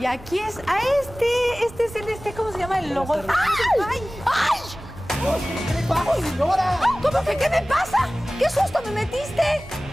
Y aquí es a este, este es el este, ¿cómo se llama? El logo. ¡Ay! ¡Ay! ¡Ay! ¿Qué le pasa, señora? ¿Cómo que qué me pasa? ¿Qué susto me metiste?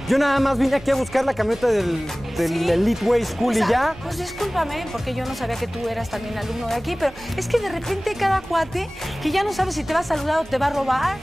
Yo nada más vine aquí a buscar la camioneta del, del ¿Sí? Elite Way School y Pues, ya. Pues discúlpame, porque yo no sabía que tú eras también alumno de aquí, pero es que de repente cada cuate que ya no sabe si te va a saludar o te va a robar.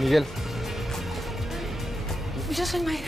Miguel. Yo soy Mayra.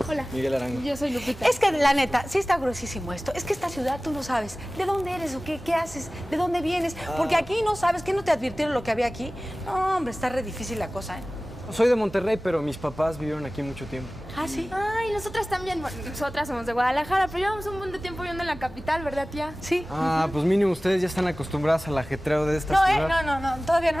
Hola. Miguel Arango. Yo soy Lupita. Es que la neta, sí está gruesísimo esto. Es que esta ciudad tú no sabes de dónde eres o qué, qué haces, de dónde vienes. Porque aquí no sabes, que no te advirtieron lo que había aquí. No, hombre, está re difícil la cosa, ¿eh? Soy de Monterrey, pero mis papás vivieron aquí mucho tiempo. Ah, sí. Ay, nosotras también. Bueno, nosotras somos de Guadalajara, pero llevamos un buen de tiempo viviendo en la capital, ¿verdad, tía? Sí. Ah, pues mínimo ustedes ya están acostumbradas al ajetreo de esta No, eh, ciudad. no, no, no, todavía no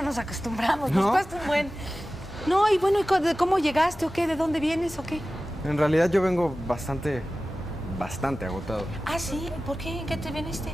nos acostumbramos. ¿No? Nos cuesta un buen. No, y bueno, ¿y cómo llegaste o qué? ¿De dónde vienes o qué? En realidad yo vengo bastante, bastante agotado. Ah, sí. ¿Por qué? ¿En qué te viniste?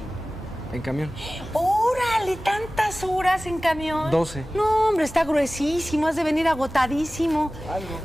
En camión. ¡Órale! ¿Tantas horas en camión? Doce. No, hombre, está gruesísimo. Has de venir agotadísimo. Algo.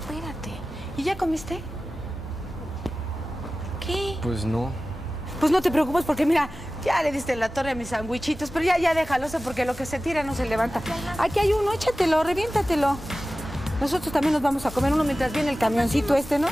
Espérate. ¿Y ya comiste? ¿Qué? Pues no. Pues no te preocupes porque mira, ya le diste la torre a mis sandwichitos, pero ya, ya déjalo, sé, porque lo que se tira no se levanta. Aquí hay uno, échatelo, reviéntatelo. Nosotros también nos vamos a comer uno mientras viene el camioncito este, ¿no?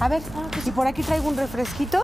A ver, y por aquí traigo un refresquito.